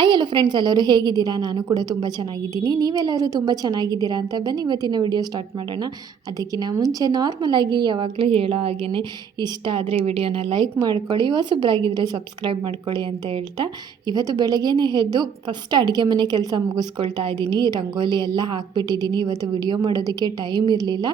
ಎಲ್ಲ ಫ್ರೆಂಡ್ಸ್ ಎಲ್ಲರೂ ಹೇಗಿದ್ದೀರಾ? ನಾನು ಕೂಡ ತುಂಬ ಚೆನ್ನಾಗಿದ್ದೀನಿ. ನೀವೆಲ್ಲರೂ ತುಂಬ ಚೆನ್ನಾಗಿದ್ದೀರಾ ಅಂತ ಬನ್ನಿ, ಇವತ್ತಿನ ವಿಡಿಯೋ ಸ್ಟಾರ್ಟ್ ಮಾಡೋಣ. ಅದಕ್ಕಿಂತ ಮುಂಚೆ ನಾರ್ಮಲಾಗಿ ಯಾವಾಗಲೂ ಹೇಳೋ ಹಾಗೇ ಇಷ್ಟ ಆದರೆ ವಿಡಿಯೋನ ಲೈಕ್ ಮಾಡ್ಕೊಳ್ಳಿ ಹೊಸಬ್ರಾಗಿದ್ದರೆ ಸಬ್ಸ್ಕ್ರೈಬ್ ಮಾಡ್ಕೊಳ್ಳಿ ಅಂತ ಹೇಳ್ತಾ, ಇವತ್ತು ಬೆಳಗ್ಗೆನೇ ಎದ್ದು ಫಸ್ಟ್ ಅಡುಗೆ ಮನೆ ಕೆಲಸ ಮುಗಿಸ್ಕೊಳ್ತಾ ಇದ್ದೀನಿ. ರಂಗೋಲಿ ಎಲ್ಲ ಹಾಕ್ಬಿಟ್ಟಿದ್ದೀನಿ. ಇವತ್ತು ವಿಡಿಯೋ ಮಾಡೋದಕ್ಕೆ ಟೈಮ್ ಇರಲಿಲ್ಲ.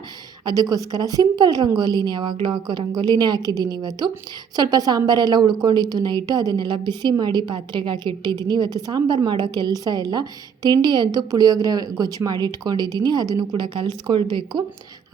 ಅದಕ್ಕೋಸ್ಕರ ಸಿಂಪಲ್ ರಂಗೋಲಿನೇ, ಯಾವಾಗಲೂ ಹಾಕೋ ರಂಗೋಲಿನೇ ಹಾಕಿದ್ದೀನಿ ಇವತ್ತು. ಸ್ವಲ್ಪ ಸಾಂಬಾರೆಲ್ಲ ಉಳ್ಕೊಂಡಿತ್ತು ನೈಟು ಅದನ್ನೆಲ್ಲ ಬಿಸಿ ಮಾಡಿ ಪಾತ್ರೆಗೆ ಹಾಕಿಟ್ಟಿದ್ದೀನಿ. ಇವತ್ತು ಸಾಂಬಾರು ಮಾಡೋ ಕೆಲಸ ಎಲ್ಲ ತಿಂಡಿ ಅಂತೂ ಪುಳಿಯೋಗರೆ ಗೊಜ್ಜು ಮಾಡಿ ಇಟ್ಕೊಂಡಿದ್ದೀನಿ, ಅದನ್ನು ಕೂಡ ಕಲಿಸ್ಕೊಳ್ಬೇಕು.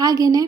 ಹಾಗೆಯೇ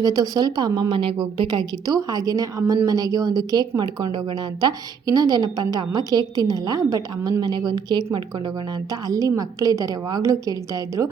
ಇವತ್ತು ಸ್ವಲ್ಪ ಅಮ್ಮ ಮನೆಗೆ ಹೋಗಬೇಕಾಗಿತ್ತು. ಹಾಗೆಯೇ ಅಮ್ಮನ ಮನೆಗೆ ಒಂದು ಕೇಕ್ ಮಾಡ್ಕೊಂಡು ಹೋಗೋಣ ಅಂತ. ಇನ್ನೊಂದೇನಪ್ಪ ಅಂದರೆ ಅಮ್ಮ ಕೇಕ್ ತಿನ್ನಲ್ಲ, ಬಟ್ ಅಮ್ಮನ ಮನೆಗೆ ಒಂದು ಕೇಕ್ ಮಾಡ್ಕೊಂಡು ಹೋಗೋಣ ಅಂತ. ಅಲ್ಲಿ ಮಕ್ಕಳಿದ್ದಾರೆ ಯಾವಾಗಲೂ ಕೇಳ್ತಾಯಿದ್ರು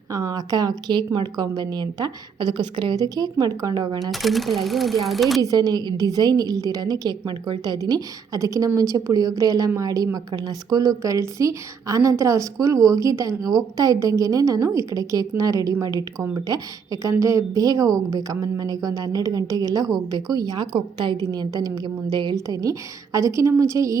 ಅಕ್ಕ, ಕೇಕ್ ಮಾಡ್ಕೊಂಬನ್ನಿ ಅಂತ. ಅದಕ್ಕೋಸ್ಕರ ಇವತ್ತು ಕೇಕ್ ಮಾಡ್ಕೊಂಡು ಹೋಗೋಣ. ಸಿಂಪಲಾಗಿ ಒಂದು ಯಾವುದೇ ಡಿಸೈನ್ ಡಿಸೈನ್ ಇಲ್ದಿರೇ ಕೇಕ್ ಮಾಡ್ಕೊಳ್ತಾ ಇದ್ದೀನಿ. ಅದಕ್ಕಿಂತ ಮುಂಚೆ ಪುಳಿಯೋಗರೆ ಎಲ್ಲ ಮಾಡಿ ಮಕ್ಕಳನ್ನ ಸ್ಕೂಲಿಗೆ ಕಳಿಸಿ ಆನಂತರ ಅವ್ರು ಸ್ಕೂಲ್ಗೆ ಹೋಗಿದ್ದಂಗೆ ಹೋಗ್ತಾ ಇದ್ದಂಗೆ ನಾನು ಈ ಕಡೆ ಕೇಕ್ನ ರೆಡಿ ಮಾಡಿ ಇಟ್ಕೊಂಡ್ಬಿಟ್ಟೆ. ಯಾಕಂದರೆ ಬೇಗ ಹೋಗ್ಬೇಕು. ಅಮ್ಮನ ಮನೆಗೆ ಒಂದು ಹನ್ನೆರಡು ಗಂಟೆಗೆಲ್ಲ ಹೋಗಬೇಕು. ಯಾಕೆ ಹೋಗ್ತಾ ಇದ್ದೀನಿ ಅಂತ ನಿಮಗೆ ಮುಂದೆ ಹೇಳ್ತೀನಿ. ಅದಕ್ಕಿಂತ ಮುಂಚೆ ಈ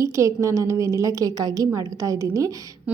ಕೇಕ್ನ ನಾನು ವೆನಿಲಾ ಆಗಿ ಮಾಡ್ತಾ ಇದ್ದೀನಿ.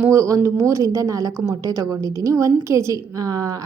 ಮೂ, ಒಂದು ಮೂರಿಂದ ನಾಲ್ಕು ಮೊಟ್ಟೆ ತೊಗೊಂಡಿದ್ದೀನಿ. ಒಂದು ಕೆ ಜಿ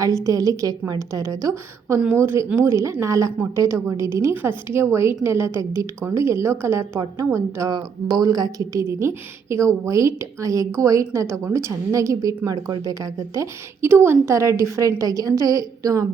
ಅಳತೆಯಲ್ಲಿ ಕೇಕ್ ಮಾಡ್ತಾ ಇರೋದು. ಒಂದು ಮೂರು ಮೂರಿಲ್ಲ, ನಾಲ್ಕು ಮೊಟ್ಟೆ ತೊಗೊಂಡಿದ್ದೀನಿ. ಫಸ್ಟ್ಗೆ ವೈಟ್ನೆಲ್ಲ ತೆಗೆದಿಟ್ಕೊಂಡು ಯೆಲ್ಲೋ ಕಲರ್ ಪಾಟ್ನ ಒಂದು ಬೌಲ್ಗೆ ಹಾಕಿಟ್ಟಿದ್ದೀನಿ. ಈಗ ವೈಟ್, ಎಗ್ ವೈಟ್ನ ತೊಗೊಂಡು ಚೆನ್ನಾಗಿ ಬೀಟ್ ಮಾಡ್ಕೊಳ್ಬೇಕಾಗುತ್ತೆ. ಇದು ಒಂಥರ ಡಿಫ್ರೆಂಟಾಗಿ, ಅಂದರೆ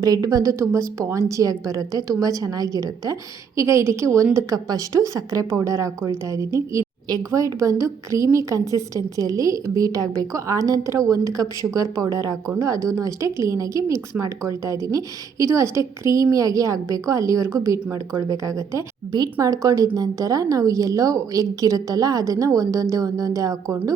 ಬ್ರೆಡ್ ಬಂದು ತುಂಬ ಸ್ಪಾಂಜಿಯಾಗಿ ಬರುತ್ತೆ ತುಂಬ ಚೆನ್ನಾಗಿರುತ್ತೆ. ಈಗ ಇದಕ್ಕೆ ಒಂದು ಕಪ್ಪಷ್ಟು ಸಕ್ಕರೆ ಪೌಡರ್ ಹಾಕ್ಕೊಳ್ತಾ ಇದ್ದೀನಿ. ಎಗ್ ವೈಟ್ ಬಂದು ಕ್ರೀಮಿ ಕನ್ಸಿಸ್ಟೆನ್ಸಿಯಲ್ಲಿ ಬೀಟ್ ಆಗಬೇಕು. ಆನಂತರ ಒಂದು ಕಪ್ ಶುಗರ್ ಪೌಡರ್ ಹಾಕ್ಕೊಂಡು ಅದನ್ನು ಅಷ್ಟೇ ಕ್ಲೀನಾಗಿ ಮಿಕ್ಸ್ ಮಾಡ್ಕೊಳ್ತಾ ಇದ್ದೀನಿ. ಇದು ಅಷ್ಟೇ ಕ್ರೀಮಿಯಾಗಿ ಆಗಬೇಕು. ಅಲ್ಲಿವರೆಗೂ ಬೀಟ್ ಮಾಡ್ಕೊಳ್ಬೇಕಾಗತ್ತೆ. ಬೀಟ್ ಮಾಡ್ಕೊಂಡಿದ ನಂತರ ನಾವು ಎಲ್ಲೋ ಎಗ್ ಇರುತ್ತಲ್ಲ, ಅದನ್ನು ಒಂದೊಂದೇ ಒಂದೊಂದೇ ಹಾಕ್ಕೊಂಡು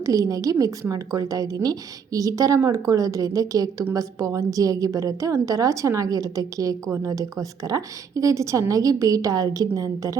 ಕ್ಲೀನಾಗಿ ಮಿಕ್ಸ್ ಮಾಡ್ಕೊಳ್ತಾ ಇದ್ದೀನಿ. ಈ ಥರ ಮಾಡ್ಕೊಳ್ಳೋದ್ರಿಂದ ಕೇಕ್ ತುಂಬ ಸ್ಪಾಂಜಿಯಾಗಿ ಬರುತ್ತೆ. ಒಂಥರ ಚೆನ್ನಾಗಿರುತ್ತೆ ಕೇಕು ಅನ್ನೋದಕ್ಕೋಸ್ಕರ. ಈಗ ಇದು ಚೆನ್ನಾಗಿ ಬೀಟ್ ಆಗಿದ ನಂತರ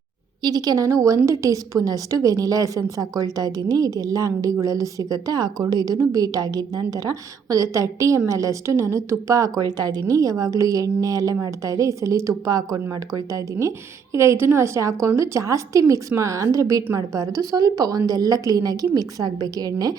ಇದಕ್ಕೆ ನಾನು ಒಂದು ಟೀ ಸ್ಪೂನಷ್ಟು ವೆನಿಲಾ ಎಸೆನ್ಸ್ ಹಾಕ್ಕೊಳ್ತಾ ಇದ್ದೀನಿ. ಇದೆಲ್ಲ ಅಂಗಡಿಗಳಲ್ಲೂ ಸಿಗುತ್ತೆ. ಹಾಕ್ಕೊಂಡು ಇದನ್ನು ಬೀಟ್ ಆಗಿದ ನಂತರ ಒಂದು ತರ್ಟಿ ಎಂ ಎಲ್ ಅಷ್ಟು ನಾನು ತುಪ್ಪ ಹಾಕ್ಕೊಳ್ತಾ ಇದ್ದೀನಿ. ಯಾವಾಗಲೂ ಎಣ್ಣೆಯಲ್ಲೇ ಮಾಡ್ತಾ ಇದೆ ಈ ಸಲ ತುಪ್ಪ ಹಾಕ್ಕೊಂಡು ಮಾಡ್ಕೊಳ್ತಾ ಇದ್ದೀನಿ. ಈಗ ಇದನ್ನು ಅಷ್ಟೇ ಹಾಕ್ಕೊಂಡು ಜಾಸ್ತಿ ಮಿಕ್ಸ್ ಮಾ ಅಂದರೆ ಬೀಟ್ ಮಾಡಬಾರ್ದು. ಸ್ವಲ್ಪ ಒಂದೆಲ್ಲ ಕ್ಲೀನಾಗಿ ಮಿಕ್ಸ್ ಆಗಬೇಕು ಎಣ್ಣೆ.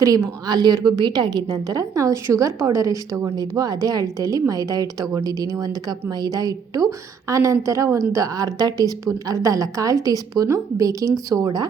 ಕ್ರೀಮು ಅಲ್ಲಿವರೆಗೂ ಬೀಟ್ ಆಗಿದ ನಂತರ ನಾವು ಶುಗರ್ ಪೌಡರ್ ಎಷ್ಟು ತೊಗೊಂಡಿದ್ವೋ ಅದೇ ಅಳತೆಯಲ್ಲಿ ಮೈದಾ ಹಿಟ್ಟು ತೊಗೊಂಡಿದ್ದೀನಿ. ಒಂದು ಕಪ್ ಮೈದಾ ಹಿಟ್ಟು ಆನಂತರ ಒಂದು ಅರ್ಧ ಟೀ ಸ್ಪೂನ್ ಅರ್ಧ ಅಲ್ಲ, ಕಾಲು ಟೀ ಸ್ಪೂನು ಬೇಕಿಂಗ್ ಸೋಡಾ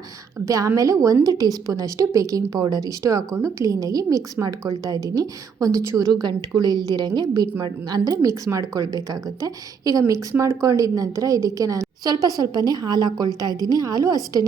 ಆಮೇಲೆ ಒಂದು ಟೀ ಸ್ಪೂನಷ್ಟು ಬೇಕಿಂಗ್ ಪೌಡರ್ ಇಷ್ಟು ಹಾಕ್ಕೊಂಡು ಕ್ಲೀನಾಗಿ ಮಿಕ್ಸ್ ಮಾಡ್ಕೊಳ್ತಾ ಇದ್ದೀನಿ. ಒಂದು ಚೂರು ಗಂಟುಗಳು ಇಲ್ದಿರಂಗೆ ಬೀಟ್ ಮಾಡಿ, ಅಂದರೆ ಮಿಕ್ಸ್ ಮಾಡ್ಕೊಳ್ಬೇಕಾಗುತ್ತೆ. ಈಗ ಮಿಕ್ಸ್ ಮಾಡ್ಕೊಂಡಿದ ನಂತರ ಇದಕ್ಕೆ ನಾನು ಸ್ವಲ್ಪ ಸ್ವಲ್ಪನೇ ಹಾಲು ಹಾಕ್ಕೊಳ್ತಾ ಇದ್ದೀನಿ. ಹಾಲು ಅಷ್ಟೇ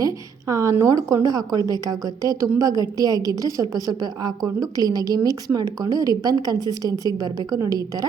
ನೋಡಿಕೊಂಡು ಹಾಕ್ಕೊಳ್ಬೇಕಾಗುತ್ತೆ ತುಂಬ ಗಟ್ಟಿಯಾಗಿದ್ದರೆ ಸ್ವಲ್ಪ ಸ್ವಲ್ಪ ಹಾಕ್ಕೊಂಡು ಕ್ಲೀನಾಗಿ ಮಿಕ್ಸ್ ಮಾಡಿಕೊಂಡು ರಿಬ್ಬನ್ ಕನ್ಸಿಸ್ಟೆನ್ಸಿಗೆ ಬರಬೇಕು ನೋಡಿ ಈ ಥರ.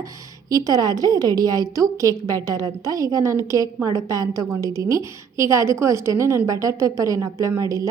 ಈ ಥರ ಆದರೆ ರೆಡಿ ಆಯಿತು ಕೇಕ್ ಬ್ಯಾಟರ್ ಅಂತ. ಈಗ ನಾನು ಕೇಕ್ ಮಾಡೋ ಪ್ಯಾನ್ ತೊಗೊಂಡಿದ್ದೀನಿ. ಈಗ ಅದಕ್ಕೂ ಅಷ್ಟೇ ನಾನು ಬಟರ್ ಪೇಪರ್ ಏನು ಅಪ್ಲೈ ಮಾಡಿಲ್ಲ.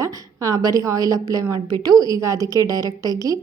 ಬರೀ ಆಯಿಲ್ ಅಪ್ಲೈ ಮಾಡಿಬಿಟ್ಟು ಈಗ ಅದಕ್ಕೆ ಡೈರೆಕ್ಟಾಗಿ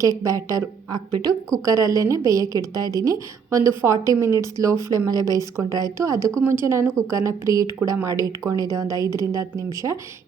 ಕೇಕ್ ಬ್ಯಾಟರ್ ಹಾಕ್ಬಿಟ್ಟು ಕುಕ್ಕರಲ್ಲೇ ಬೇಯಕ್ಕೆ ಇಡ್ತಾ ಇದ್ದೀನಿ. ಒಂದು ಫಾರ್ಟಿ ಮಿನಿಟ್ಸ್ ಲೋ ಫ್ಲೇಮಲ್ಲೇ ಬೇಯಿಸ್ಕೊಂಡ್ರೆ ಆಯಿತು ಅದಕ್ಕೂ ಮುಂಚೆ ನಾನು ಕುಕ್ಕರ್ನ ಪ್ರೀ ಇಟ್ ಕೂಡ ಮಾಡಿ ಇಟ್ಕೊಂಡಿದ್ದೆ, ಒಂದು ಐದರಿಂದ ಹತ್ತು ನಿಮಿಷ.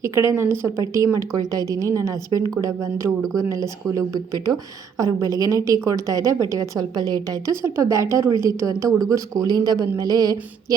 ಈ ಕಡೆ ನಾನು ಸ್ವಲ್ಪ ಟೀ ಮಾಡ್ಕೊಳ್ತಾ ಇದ್ದೀನಿ. ನನ್ನ ಹಸ್ಬೆಂಡ್ ಕೂಡ ಬಂದರು ಹುಡುಗರನ್ನೆಲ್ಲ ಸ್ಕೂಲಿಗೆ ಬಿಟ್ಬಿಟ್ಟು ಅವ್ರಿಗೆ ಬೆಳಗ್ಗೆನೇ ಟೀ ಕೊಡ್ತಾ ಇದ್ದೆ, ಬಟ್ ಇವತ್ತು ಸ್ವಲ್ಪ ಲೇಟ್ ಆಯಿತು. ಸ್ವಲ್ಪ ಬ್ಯಾಟರ್ ಉಳಿದಿತ್ತು ಅಂತ ಹುಡುಗರು ಸ್ಕೂಲಿಂದ ಬಂದಮೇಲೆ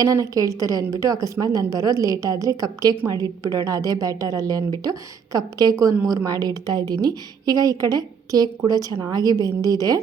ಏನಾನ ಕೇಳ್ತಾರೆ ಅಂದ್ಬಿಟ್ಟು ಅಕಸ್ಮಾತ್ ನಾನು ಬರೋದು ಲೇಟ್ ಆದರೆ ಕಪ್ ಕೇಕ್ ಮಾಡಿಟ್ಬಿಡೋಣ, ಅದೇ ಬ್ಯಾಟರಲ್ಲೇ ಅಂದ್ಬಿಟ್ಟು ಕಪ್ ಕೇಕ್ ಒಂದು ಮೂರು ಮಾಡಿ ಇಡ್ತಾ ಇದ್ದೀನಿ. ಈಗ ಈ ಕಡೆ ಕೇಕ್ ಕೂಡ ಚೆನ್ನಾಗಿ ಬೆಂದಿದೆ.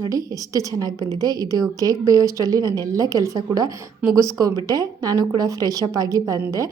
ನೋಡಿ ಎಷ್ಟು ಚೆನ್ನಾಗಿ ಬಂದಿದೆ. ಇದು ಕೇಕ್ ಬೇಯೋಷ್ಟರಲ್ಲಿ ನಾನು ಎಲ್ಲ ಕೆಲಸ ಕೂಡ ಮುಗಿಸ್ಕೊಂಬಿಟ್ಟೆ ನಾನು ಕೂಡ ಫ್ರೆಶ್ ಅಪ್ ಆಗಿ ಬಂದೆ.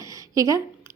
ಈಗ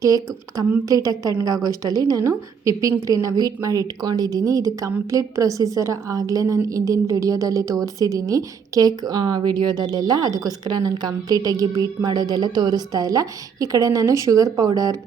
ಕೇಕ್ ಕಂಪ್ಲೀಟಾಗಿ ತಣ್ಣಗಾಗೋಷ್ಟರಲ್ಲಿ ನಾನು ವಿಪ್ಪಿಂಗ್ ಕ್ರೀಮ್ನ ಬೀಟ್ ಮಾಡಿ ಇಟ್ಕೊಂಡಿದ್ದೀನಿ. ಇದು ಕಂಪ್ಲೀಟ್ ಪ್ರೊಸೀಜರ್ ಆಗಲೇ ನಾನು ಹಿಂದಿನ ವಿಡಿಯೋದಲ್ಲಿ ತೋರಿಸಿದ್ದೀನಿ. ಕೇಕ್ ವಿಡಿಯೋದಲ್ಲೆಲ್ಲ. ಅದಕ್ಕೋಸ್ಕರ ನಾನು ಕಂಪ್ಲೀಟಾಗಿ ಬೀಟ್ ಮಾಡೋದೆಲ್ಲ ತೋರಿಸ್ತಾ ಇಲ್ಲ. ಈ ಕಡೆ ನಾನು ಶುಗರ್ ಪೌಡರ್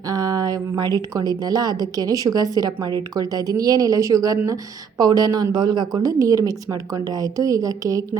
ಮಾಡಿಟ್ಕೊಂಡಿದ್ನಲ್ಲ ಅದಕ್ಕೇ ಶುಗರ್ ಸಿರಪ್ ಮಾಡಿಟ್ಕೊಳ್ತಾ ಇದ್ದೀನಿ. ಏನಿಲ್ಲ, ಶುಗರ್ನ, ಪೌಡರ್ನ ಒಂದು ಬೌಲ್ಗೆ ಹಾಕ್ಕೊಂಡು ನೀರು ಮಿಕ್ಸ್ ಮಾಡಿಕೊಂಡ್ರೆ ಆಯಿತು. ಈಗ ಕೇಕ್ನ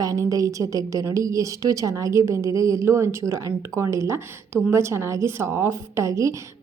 ಪ್ಯಾನಿಂದ ಈಚೆ ತೆಗೆದೆ ನೋಡಿ, ಎಷ್ಟು ಚೆನ್ನಾಗಿ ಬೆಂದಿದೆ. ಎಲ್ಲೂ ಒಂಚೂರು ಅಂಟ್ಕೊಂಡಿಲ್ಲ. ತುಂಬ ಚೆನ್ನಾಗಿ ಸಾಫ್ಟಾಗಿ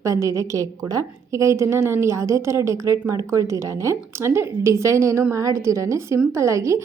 ಬಂದಿದೆ ಕೇಕ್ ಕೂಡ. ಈಗ ಇದನ್ನು ನಾನು ಯಾವುದೇ ಥರ ಡೆಕೋರೇಟ್ ಮಾಡ್ಕೊಳ್ದಿರಾನೆ, ಅಂದರೆ ಡಿಸೈನ್ ಏನು ಮಾಡ್ದಿರಾನೆ ಸಿಂಪಲ್ಲಾಗಿ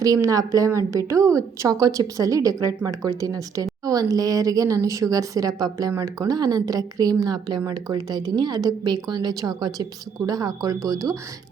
ಕ್ರೀಮ್ನ ಅಪ್ಲೈ ಮಾಡಿಬಿಟ್ಟು ಚಾಕೋ ಚಿಪ್ಸಲ್ಲಿ ಡೆಕೋರೇಟ್ ಮಾಡ್ಕೊಳ್ತೀನಿ ಅಷ್ಟೇ. ಒಂದು ಲೇಯರ್ಗೆ ನಾನು ಶುಗರ್ ಸಿರಪ್ ಅಪ್ಲೈ ಮಾಡಿಕೊಂಡು, ಆನಂತರ ಕ್ರೀಮ್ನ ಅಪ್ಲೈ ಮಾಡ್ಕೊಳ್ತಾ ಇದ್ದೀನಿ. ಅದಕ್ಕೆ ಬೇಕು ಅಂದರೆ ಚಾಕೋ ಚಿಪ್ಸ್ ಕೂಡ ಹಾಕ್ಕೊಳ್ಬೋದು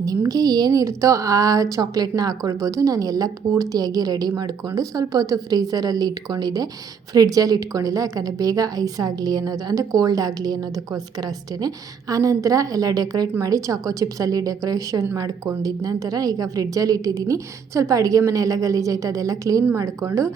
ನಿಮಗೆ ಏನಿರುತ್ತೋ ಆ ಚಾಕ್ಲೇಟ್ನ ಹಾಕ್ಕೊಳ್ಬೋದು ನಾನು ಎಲ್ಲ ಪೂರ್ತಿಯಾಗಿ ರೆಡಿ ಮಾಡಿಕೊಂಡು, ಸ್ವಲ್ಪ ಹೊತ್ತು ಫ್ರೀಝರಲ್ಲಿ ಇಟ್ಕೊಂಡಿದ್ದೆ. ಫ್ರಿಡ್ಜಲ್ಲಿ ಇಟ್ಕೊಂಡಿಲ್ಲ, ಯಾಕಂದರೆ ಬೇಗ ಐಸ್ ಆಗಲಿ ಅನ್ನೋದು, ಅಂದರೆ ಕೋಲ್ಡ್ ಆಗಲಿ ಅನ್ನೋದಕ್ಕೋಸ್ಕರ ಅಷ್ಟೇ ಆನಂತರ ಎಲ್ಲ ಡೆಕೋರೇಟ್ ಮಾಡಿ ಚಾಕೋ ಚಿಪ್ಸಲ್ಲಿ ಡೆಕೋರೇಷನ್ ಮಾಡ್ಕೊಂಡಿದ್ದ ನಂತರ ಈಗ ಫ್ರಿಡ್ಜಲ್ಲಿ ಇಟ್ಟಿದ್ದೀನಿ. ಸ್ವಲ್ಪ ಅಡುಗೆ ಮನೆ ಎಲ್ಲ ಗಲೀಜಾಯ್ತು, ಅದೆಲ್ಲ ಕ್ಲೀನ್ ಮಾಡಿಕೊಂಡು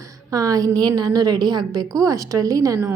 ಇನ್ನೇನು ನಾನು ರೆಡಿ ಆಗಬೇಕು ಅಷ್ಟರಲ್ಲಿ ನಾನು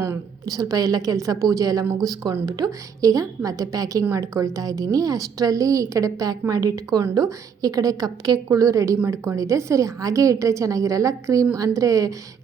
ಸ್ವಲ್ಪ ಎಲ್ಲ ಕೆಲಸ ಪೂಜೆ ಎಲ್ಲ ಮುಗಿಸ್ಕೊಂಡ್ಬಿಟ್ಟು ಈಗ ಮತ್ತೆ ಪ್ಯಾಕಿಂಗ್ ಮಾಡ್ಕೊಳ್ತಾ ಇದ್ದೀನಿ. ಅಷ್ಟರಲ್ಲಿ ಈ ಕಡೆ ಪ್ಯಾಕ್ ಮಾಡಿ ಇಟ್ಕೊಂಡು ಈ ಕಡೆ ಕಪ್ ಕೇಕ್ಗಳು ರೆಡಿ ಮಾಡ್ಕೊಂಡಿದ್ದೆ. ಸರಿ, ಹಾಗೆ ಇಟ್ಟರೆ ಚೆನ್ನಾಗಿರಲ್ಲ. ಕ್ರೀಮ್ ಅಂದರೆ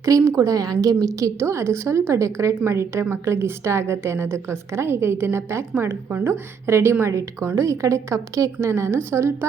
ಕ್ರೀಮ್ ಕೂಡ ಹಂಗೆ ಮಿಕ್ಕಿತ್ತು. ಅದಕ್ಕೆ ಸ್ವಲ್ಪ ಡೆಕೋರೇಟ್ ಮಾಡಿಟ್ಟರೆ ಮಕ್ಳಿಗೆ ಇಷ್ಟ ಆಗುತ್ತೆ ಅನ್ನೋದಕ್ಕೋಸ್ಕರ ಈಗ ಇದನ್ನು ಪ್ಯಾಕ್ ಮಾಡಿಕೊಂಡು ರೆಡಿ ಮಾಡಿ ಇಟ್ಕೊಂಡು ಈ ಕಡೆ ಕಪ್ ಕೇಕ್ನ ನಾನು ಸ್ವಲ್ಪ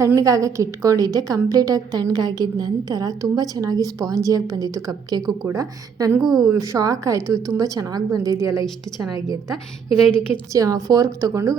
ತಣ್ಣಗಾಗಕ್ಕೆ ಇಟ್ಕೊಂಡಿದ್ದೆ. ಕಂಪ್ಲೀಟಾಗಿ ತಣ್ಣಗಾಗಿದ್ದ ನಂತರ ತುಂಬ ಚೆನ್ನಾಗಿ ಸ್ಪಾಂಜಿಯಾಗಿ ಬಂದಿತ್ತು ಕಪ್ ಕೇಕು ಕೂಡ. ನನಗೂ ಶಾಕ್ ಆಯಿತು. ತುಂಬ ಚೆನ್ನಾಗಿ ಬಂದಿದೆಯಲ್ಲ ಇಷ್ಟು ಚೆನ್ನಾಗಿ ಅಂತ. ಈಗ ಇದಕ್ಕೆ ಚ ಫೋರ್ಕ್ ತೊಗೊಂಡು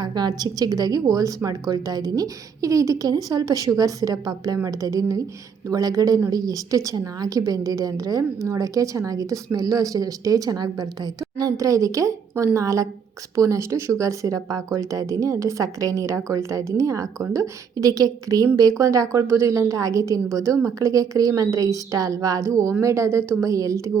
ಚಿಕ್ಕ ಚಿಕ್ಕದಾಗಿ ಹೋಲ್ಸ್ ಮಾಡ್ಕೊಳ್ತಾ ಇದ್ದೀನಿ. ಈಗ ಇದಕ್ಕೆ ಸ್ವಲ್ಪ ಶುಗರ್ ಸಿರಪ್ ಅಪ್ಲೈ ಮಾಡ್ತಾ ಇದ್ದೀನಿ. ಒಳಗಡೆ ನೋಡಿ ಎಷ್ಟು ಚೆನ್ನಾಗಿ ಬೆಂದಿದೆ ಅಂದರೆ ನೋಡೋಕ್ಕೆ ಚೆನ್ನಾಗಿತ್ತು ಸ್ಮೆಲ್ಲು ಅಷ್ಟೇ ಅಷ್ಟೇ ಚೆನ್ನಾಗಿ ಬರ್ತಾಯಿತ್ತು ನಂತರ ಇದಕ್ಕೆ ಒಂದು ನಾಲ್ಕು ಸ್ಪೂನಷ್ಟು ಶುಗರ್ ಸಿರಪ್ ಹಾಕ್ಕೊಳ್ತಾ ಇದ್ದೀನಿ, ಅಂದರೆ ಸಕ್ಕರೆ ನೀರು ಹಾಕ್ಕೊಳ್ತಾ ಇದ್ದೀನಿ, ಹಾಕ್ಕೊಂಡು ಇದಕ್ಕೆ ಕ್ರೀಮ್ ಬೇಕು ಅಂದರೆ ಹಾಕ್ಕೊಳ್ಬೋದು ಇಲ್ಲಾಂದರೆ ಹಾಗೆ ತಿನ್ಬೋದು. ಮಕ್ಕಳಿಗೆ ಕ್ರೀಮ್ ಅಂದರೆ ಇಷ್ಟ ಅಲ್ವಾ? ಅದು ಹೋಮ್ ಮೇಡ್ ಆದರೆ ತುಂಬ ಹೆಲ್ತ್ಗೂ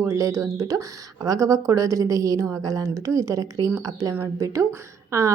ಒಳ್ಳೆಯದು ಅಂದ್ಬಿಟ್ಟು, ಅವಾಗವಾಗ ಕೊಡೋದ್ರಿಂದ ಏನೂ ಆಗಲ್ಲ ಅಂದ್ಬಿಟ್ಟು ಈ ಥರ ಕ್ರೀಮ್ ಅಪ್ಲೈ ಮಾಡಿಬಿಟ್ಟು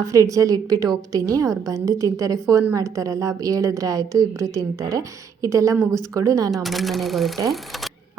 ಫ್ರಿಡ್ಜಲ್ಲಿ ಇಟ್ಬಿಟ್ಟು ಹೋಗ್ತೀನಿ. ಅವ್ರು ಬಂದು ತಿಂತಾರೆ ಫೋನ್ ಮಾಡ್ತಾರಲ್ಲ, ಹೇಳಿದ್ರೆ ಆಯಿತು ಇಬ್ಬರು ತಿಂತಾರೆ. ಇದೆಲ್ಲ ಮುಗಿಸ್ಕೊಂಡು ನಾನು ಅಮ್ಮನ ಮನೆಗೆ ಹೊರಟೆ.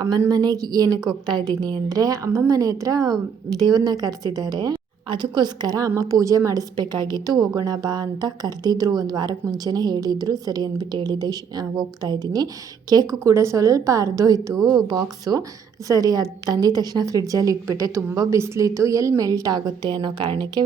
ಅಮ್ಮನ ಮನೆಗೆ ಏನಕ್ಕೆ ಹೋಗ್ತಾ ಇದ್ದೀನಿ ಅಂದರೆ ಅಮ್ಮ ಮನೆ ಹತ್ರ ದೇವ್ರನ್ನ ಕರೆಸಿದ್ದಾರೆ. ಅದಕ್ಕೋಸ್ಕರ ಅಮ್ಮ ಪೂಜೆ ಮಾಡಿಸ್ಬೇಕಾಗಿತ್ತು, ಹೋಗೋಣ ಬಾ ಅಂತ ಕರೆದಿದ್ರು. ಒಂದು ವಾರಕ್ಕೆ ಮುಂಚೆನೇ ಹೇಳಿದರು. ಸರಿ ಅಂದ್ಬಿಟ್ಟು ಹೇಳಿದ್ದೆ ಹೋಗ್ತಾ ಇದ್ದೀನಿ. ಕೇಕು ಕೂಡ ಸ್ವಲ್ಪ ಅರ್ಧೋಯ್ತು ಬಾಕ್ಸು. ಸರಿ, ಅದು ತಂದಿದ ತಕ್ಷಣ ಫ್ರಿಡ್ಜಲ್ಲಿ ಇಟ್ಬಿಟ್ಟೆ. ತುಂಬ ಬಿಸಿಲಿತ್ತು. ಎಲ್ಲಿ ಮೆಲ್ಟ್ ಆಗುತ್ತೆ ಅನ್ನೋ ಕಾರಣಕ್ಕೆ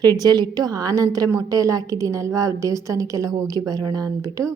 ಫ್ರಿಡ್ಜಲ್ಲಿಟ್ಟು ಆ ನಂತರ ಮೊಟ್ಟೆ ಎಲ್ಲ ಹಾಕಿದ್ದೀನಲ್ವ ದೇವಸ್ಥಾನಕ್ಕೆಲ್ಲ ಹೋಗಿ ಬರೋಣ ಅಂದ್ಬಿಟ್ಟು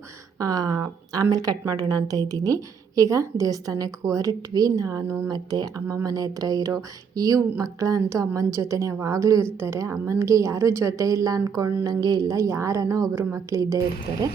ಆಮೇಲೆ ಕಟ್ ಮಾಡೋಣ ಅಂತ ಇದ್ದೀನಿ. ಈಗ ದೇವಸ್ಥಾನಕ್ಕೆ ಹೊರಟ್ವಿ. ನಾನು ಮತ್ತು ಅಮ್ಮ ಮನೆ ಹತ್ರ ಇರೋ ಈ ಮಕ್ಕಳಂತೂ ಅಮ್ಮನ ಜೊತೆನೇ ಯಾವಾಗಲೂ ಇರ್ತಾರೆ. ಅಮ್ಮನಿಗೆ ಯಾರೂ ಜೊತೆ ಇಲ್ಲ ಅಂದ್ಕೊಂಡಂಗೆ ಇಲ್ಲ. ಯಾರನ್ನ ಒಬ್ಬರು ಮಕ್ಕಳು ಇದ್ದೇ ಇರ್ತಾರೆ.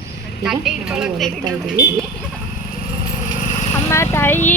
ಈಗ ಅಮ್ಮ, ತಾಯಿ.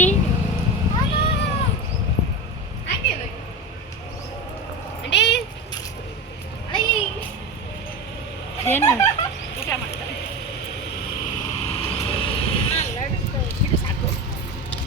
ಏನು?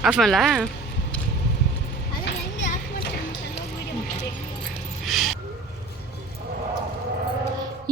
ಆಫ್ ಮಾಡಲ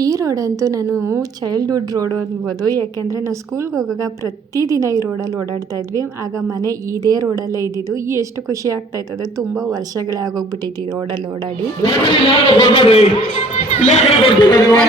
ಈ ರೋಡಂತೂ ನಾನು ಚೈಲ್ಡ್ಹುಡ್ ರೋಡ್ ಅನ್ಬೋದು ಯಾಕೆಂದರೆ ನಾವು ಸ್ಕೂಲ್ಗೆ ಹೋಗಾಗ ಪ್ರತಿದಿನ ಈ ರೋಡಲ್ಲಿ ಓಡಾಡ್ತಾ ಇದ್ವಿ. ಆಗ ಮನೆ ಇದೇ ರೋಡಲ್ಲೇ ಇದ್ದಿದ್ದು. ಎಷ್ಟು ಖುಷಿ ಆಗ್ತಾ ಇತ್ತು ಅಂದರೆ ತುಂಬ ವರ್ಷಗಳೇ ಆಗೋಗ್ಬಿಟ್ಟಿತ್ತು ಈ ರೋಡಲ್ಲಿ ಓಡಾಡಿ.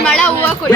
ಮಳ ಹೂವು ಕೊಡಿ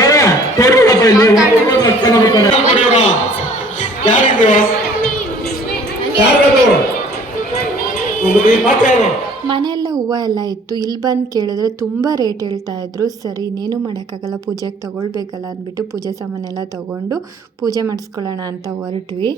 ಮನೆಯೆಲ್ಲ ಹೂವು ಎಲ್ಲ ಇತ್ತು. ಇಲ್ಲಿ ಬಂದು ಕೇಳಿದ್ರೆ ತುಂಬ ರೇಟ್ ಹೇಳ್ತಾ ಇದ್ರು. ಸರಿ ಇನ್ನೇನು ಮಾಡೋಕ್ಕಾಗಲ್ಲ. ಪೂಜೆಗೆ ತಗೊಳ್ಬೇಕಲ್ಲ ಅಂದ್ಬಿಟ್ಟು ಪೂಜೆ ಸಾಮಾನೆಲ್ಲ ತಗೊಂಡು ಪೂಜೆ ಮಾಡಿಸ್ಕೊಳ್ಳೋಣ ಅಂತ ಹೊರಟ್ವಿ.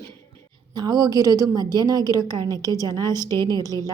ನಾವು ಹೋಗಿರೋದು ಮಧ್ಯಾಹ್ನ ಆಗಿರೋ ಕಾರಣಕ್ಕೆ ಜನ ಅಷ್ಟೇನು ಇರಲಿಲ್ಲ.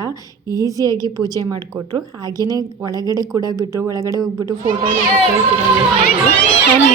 ಈಸಿಯಾಗಿ ಪೂಜೆ ಮಾಡಿಕೊಟ್ರು. ಹಾಗೆಯೇ ಒಳಗಡೆ ಕೂಡ ಬಿಟ್ಟರು ಒಳಗಡೆ ಹೋಗ್ಬಿಟ್ಟು ಫೋಟೋ ನಾನು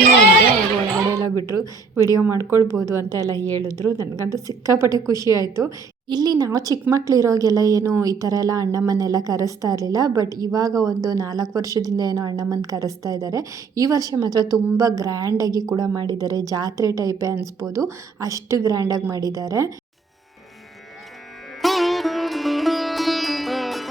ಒಳಗಡೆ ಎಲ್ಲ ಬಿಟ್ಟರು ವಿಡಿಯೋ ಮಾಡ್ಕೊಳ್ಬೋದು ಅಂತ ಎಲ್ಲ ಹೇಳಿದ್ರು. ನನಗಂತೂ ಸಿಕ್ಕಾಪಟ್ಟೆ ಖುಷಿ ಆಯಿತು. ಇಲ್ಲಿ ನಾವು ಚಿಕ್ಕ ಮಕ್ಳು ಇರೋಗೆಲ್ಲ ಏನು ಈ ಥರ ಎಲ್ಲ ಅಣ್ಣಮ್ಮನೆಲ್ಲ ಕರೆಸ್ತಾ ಇರಲಿಲ್ಲ ಬಟ್ ಇವಾಗ ಒಂದು ನಾಲ್ಕು ವರ್ಷದಿಂದ ಏನೋ ಅಣ್ಣಮ್ಮನ ಕರೆಸ್ತಾ ಇದ್ದಾರೆ. ಈ ವರ್ಷ ಮಾತ್ರ ತುಂಬ ಗ್ರ್ಯಾಂಡಾಗಿ ಕೂಡ ಮಾಡಿದ್ದಾರೆ. ಜಾತ್ರೆ ಟೈಪೇ ಅನಿಸ್ಬೋದು. ಅಷ್ಟು ಗ್ರ್ಯಾಂಡಾಗಿ ಮಾಡಿದ್ದಾರೆ.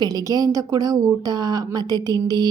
ಬೆಳಿಗ್ಗೆಯಿಂದ ಕೂಡ ಊಟ, ಮತ್ತು ತಿಂಡಿ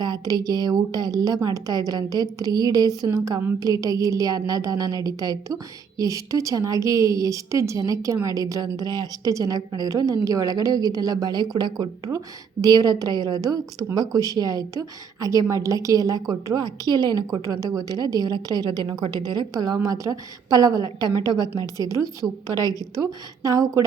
ರಾತ್ರಿಗೆ ಊಟ ಎಲ್ಲ ಮಾಡ್ತಾಯಿದ್ರಂತೆ ತ್ರೀ ಡೇಸೂ ಕಂಪ್ಲೀಟಾಗಿ ಇಲ್ಲಿ ಅನ್ನದಾನ ನಡೀತಾ ಇತ್ತು. ಎಷ್ಟು ಚೆನ್ನಾಗಿ ಎಷ್ಟು ಜನಕ್ಕೆ ಮಾಡಿದರು ಅಂದರೆ ಅಷ್ಟು ಜನಕ್ಕೆ ಮಾಡಿದರು. ನನಗೆ ಒಳಗಡೆ ಹೋಗಿದ್ದೆಲ್ಲ ಬಳೆ ಕೂಡ ಕೊಟ್ಟರು ದೇವ್ರ ಹತ್ರ ಇರೋದು. ತುಂಬ ಖುಷಿ ಆಯಿತು. ಹಾಗೆ ಮಡ್ಲಕ್ಕಿ ಎಲ್ಲ ಕೊಟ್ಟರು ಅಕ್ಕಿ ಎಲ್ಲ ಏನೋ ಕೊಟ್ಟರು ಅಂತ ಗೊತ್ತಿಲ್ಲ. ದೇವ್ರ ಹತ್ರ ಇರೋದೇನೋ ಕೊಟ್ಟಿದ್ದಾರೆ. ಪಲಾವ್ ಮಾತ್ರ ಪಲಾವ್ ಅಲ್ಲ ಟೊಮೆಟೊ ಬಾತ್ ಮಾಡಿಸಿದ್ರು. ಸೂಪರಾಗಿತ್ತು ನಾವು ಕೂಡ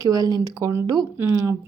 ಕ್ಯೂ ಅಲ್ಲಿ ನಿಂತ್ಕೊಂಡು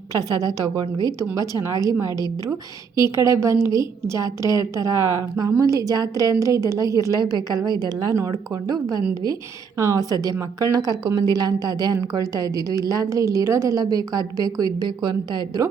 ಪ್ರಸಾದ ತೊಗೊಂಡ್ವಿ. ತುಂಬ ಚೆನ್ನಾಗಿ ಮಾಡಿದರು. ಈ ಕಡೆ ಬಂದ್ವಿ. ಜಾತ್ರೆ ಥರ ಮಾಮೂಲಿ ಜಾತ್ರೆ ಅಂದರೆ ಇದೆಲ್ಲ ಇರಲೇಬೇಕಲ್ವ? ಇದೆಲ್ಲ ನೋಡಿಕೊಂಡು ಬಂದ್ವಿ. ಆ, ಸದ್ಯ ಮಕ್ಕಳನ್ನ ಕರ್ಕೊಂಬಂದಿಲ್ಲ ಅಂತ ಅದೇ ಅಂದ್ಕೊಳ್ತಾ ಇದ್ದಿದ್ದು. ಇಲ್ಲಾಂದರೆ ಇಲ್ಲಿರೋದೆಲ್ಲ ಬೇಕು, ಅದು ಬೇಕು, ಇದು ಬೇಕು ಅಂತ ಇದ್ದರು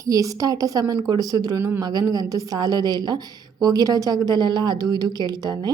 ಎಷ್ಟು ಆಟ ಸಾಮಾನು ಕೊಡಿಸಿದ್ರು ಮಗನಿಗಂತೂ ಸಾಲೋದೇ ಇಲ್ಲ. ಹೋಗಿರೋ ಜಾಗದಲ್ಲೆಲ್ಲ ಅದು ಇದು ಕೇಳ್ತಾನೆ.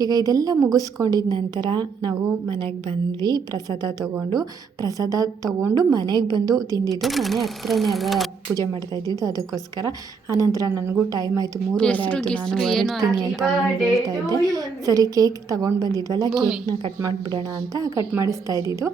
ಈಗ ಇದೆಲ್ಲ ಮುಗಿಸ್ಕೊಂಡಿದ ನಂತರ ನಾವು ಮನೆಗೆ ಬಂದ್ವಿ. ಪ್ರಸಾದ ತೊಗೊಂಡು ಪ್ರಸಾದ ತೊಗೊಂಡು ಮನೆಗೆ ಬಂದು ತಿಂದಿದ್ದು. ಮನೆ ಹತ್ರನೇ ಅಲ್ವಾ ಪೂಜೆ ಮಾಡ್ತಾ ಇದ್ದಿದ್ದು ಅದಕ್ಕೋಸ್ಕರ. ಆನಂತರ ನನಗೂ ಟೈಮ್ ಆಯಿತು. ಮೂರುವರೆ ಆಯಿತು. ನಾನು ಹೊರಡ್ತೀನಿ ಅಂತ ಹೇಳ್ತಾ ಇದ್ದೆ. ಸರಿ ಕೇಕ್ ತೊಗೊಂಡು ಬಂದಿದ್ವಲ್ಲ ಕೇಕ್ನ ಕಟ್ ಮಾಡಿಬಿಡೋಣ ಅಂತ ಕಟ್ ಮಾಡಿಸ್ತಾ ಇದ್ದಿದ್ದು.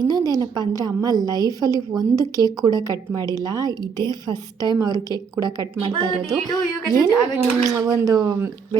ಇನ್ನೊಂದೇನಪ್ಪ ಅಂದರೆ ಅಮ್ಮ ಲೈಫಲ್ಲಿ ಒಂದು ಕೇಕ್ ಕೂಡ ಕಟ್ ಮಾಡಿಲ್ಲ. ಇದೇ ಫಸ್ಟ್ ಟೈಮ್ ಅವರು ಕೇಕ್ ಕೂಡ ಕಟ್ ಮಾಡ್ತಾ ಇರೋದು. ಏನು ಒಂದು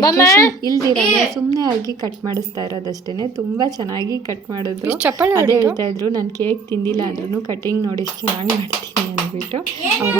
ಇಲ್ದಿರಲ್ಲ ಇಲ್ದಿರ ಸುಮ್ಮನೆ ಆಗಿ ಕಟ್ ಮಾಡಿಸ್ತಾ ಇರೋದಷ್ಟೇ ತುಂಬ ಚೆನ್ನಾಗಿ ಕಟ್ ಮಾಡಿದ್ರು. ಚಪ್ಪಾಳೆ ಅದೇ ಹೇಳ್ತಾ ಇದ್ರು ನಾನು ಕೇಕ್ ತಿಂದಿಲ್ಲ ಅಂದ್ರೂ ಕಟಿಂಗ್ ನೋಡಿ ಎಷ್ಟು ಚೆನ್ನಾಗಿ ಮಾಡ್ತೀನಿ. ಅಂದ್ಬಿಟ್ಟು ಅವ್ರು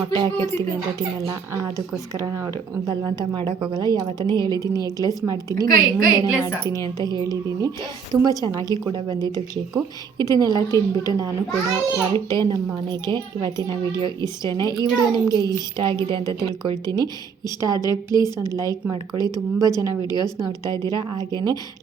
ಮೊಟ್ಟೆ ಹಾಕಿರ್ತೀವಿ ಅಂತ ತಿನ್ನಲ್ಲ. ಅದಕ್ಕೋಸ್ಕರ ಅವರು ಬಲವಂತ ಮಾಡೋಕ್ಕೋಗಲ್ಲ ಯಾವತ್ತನೇ ಹೇಳಿದ್ದೀನಿ ಎಗ್ಲೆಸ್ ಮಾಡ್ತೀನಿ ಮುಂದೆನೇ ಮಾಡ್ತೀನಿ ಅಂತ ಹೇಳಿದ್ದೀನಿ ತುಂಬ ಚೆನ್ನಾಗಿ ಕೂಡ ಬಂದಿತ್ತು ಕೇಕು. ಇದನ್ನೆಲ್ಲ ತಿಂದ್ಬಿಟ್ಟು ನಾನು ಕೂಡ ಹೊರಟೆ ನಮ್ಮ ಮನೆಗೆ. ಇವತ್ತಿನ ವಿಡಿಯೋ ಇಷ್ಟೇ ಈ ವಿಡಿಯೋ ನಿಮಗೆ ಇಷ್ಟ ಆಗಿದೆ ಅಂತ ತಿಳ್ಕೊಳ್ತೀನಿ. ಇಷ್ಟ ಆದರೆ ಪ್ಲೀಸ್ ಒಂದು ಲೈಕ್ ಮಾಡ್ಕೊಳ್ಳಿ. ತುಂಬ ಜನ ವಿಡಿಯೋಸ್ ನೋಡ್ತಾ ಇದ್ದೀರಾ ಹಾಗೇ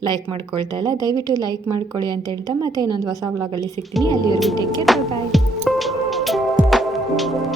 ಲೈಕ್ ಮಾಡ್ಕೊಳ್ತಾ ಇಲ್ಲ. ದಯವಿಟ್ಟು ಲೈಕ್ ಮಾಡ್ಕೊಳ್ಳಿ ಅಂತ ಹೇಳ್ತಾ ಮತ್ತೆ ಇನ್ನೊಂದು ಹೊಸ ವ್ಲಾಗಲ್ಲಿ ಸಿಗ್ತೀನಿ. ಅಲ್ಲಿವರೆಗೂ take care bye Thank you.